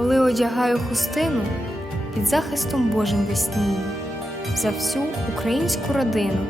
Коли одягаю хустину, під захистом Божим веснію, за всю українську родину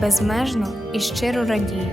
безмежно і щиро радію.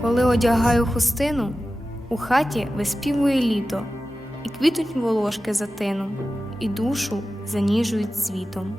Коли одягаю хустину, у хаті виспівує літо, і квітуть волошки за тином, і душу заніжують світом.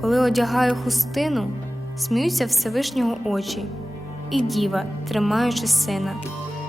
Коли одягаю хустину, сміються Всевишнього очі, і діва, тримаючи сина,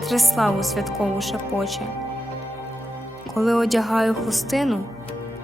Триславу святкову шепоче. Коли одягаю хустину,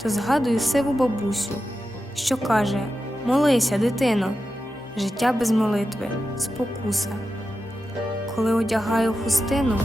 то згадую сиву бабусю, що каже: Молися, дитино, життя без молитви, спокуса. Коли одягаю хустину,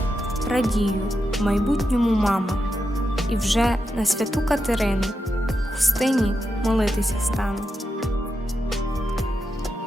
радію майбутньому мама, і вже на святу Катерину хустині молитися стану.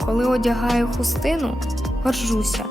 Коли одягаю хустину, горжуся,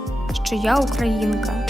що я українка,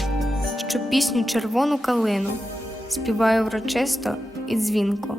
що пісню червону калину співаю врочисто і дзвінко.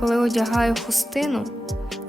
Коли одягаю хустину,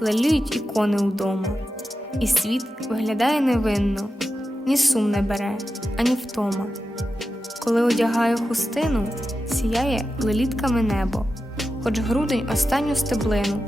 леліють ікони удома, і світ виглядає невинно, ні сум не бере, ані втома. Коли одягаю хустину, сіяє лелітками небо, хоч грудень останню стеблину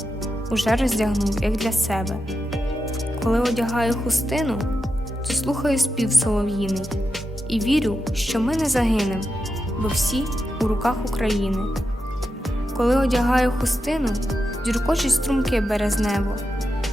уже роздягнув, як для себе. Коли одягаю хустину, то слухаю спів солов'їний і вірю, що ми не загинем, бо всі у руках України. Коли одягаю хустину, дзюркочуть струмки березнево,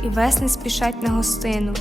і весни спішать на гостину,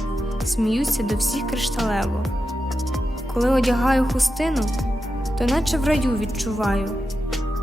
сміються до всіх кришталево. Коли одягаю хустину, то наче в раю відчуваю,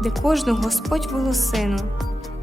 де кожну Господь волосину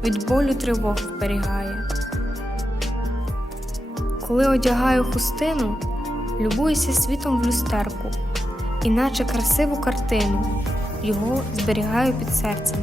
від болю тривог вберігає. Коли одягаю хустину, любуюся світом в люстерку, і наче красиву картину його зберігаю під серцем.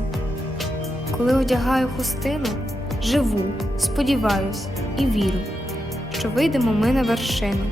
Коли одягаю хустину, живу, сподіваюсь і вірю, що вийдемо ми на вершину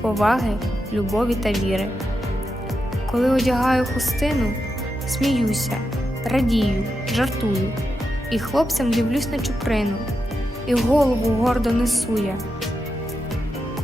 поваги, любові та віри. Коли одягаю хустину, сміюся, радію, жартую, і хлопцям дивлюсь на чуприну, і голову гордо несу я.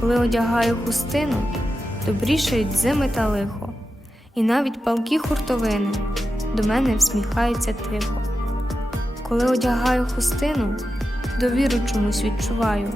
Коли одягаю хустину, добрішають зими та лихо, і навіть палкі хуртовини до мене всміхаються тихо. Коли одягаю хустину, довіру чомусь відчуваю,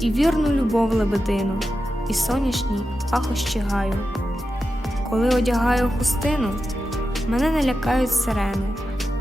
і вірну любов лебедину, і сонячні пахощі гаю. Коли одягаю хустину, мене не лякають сирени,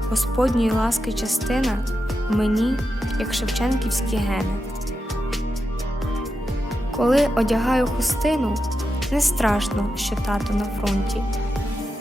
Господньої ласки частина мені, як шевченківські гени. Коли одягаю хустину, не страшно, що тато на фронті.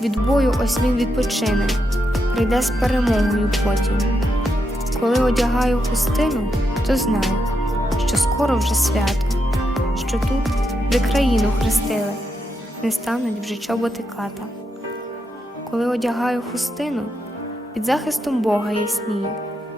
Від бою ось він відпочине, прийде з перемогою потім. Коли одягаю хустину, то знаю, що скоро вже свято, що тут, де країну хрестили, не стануть вже чоботи ката. Коли одягаю хустину, під захистом Бога яснію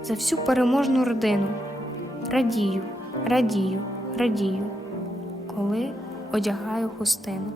за всю переможну родину. Радію, радію, радію, коли одягаю хустину.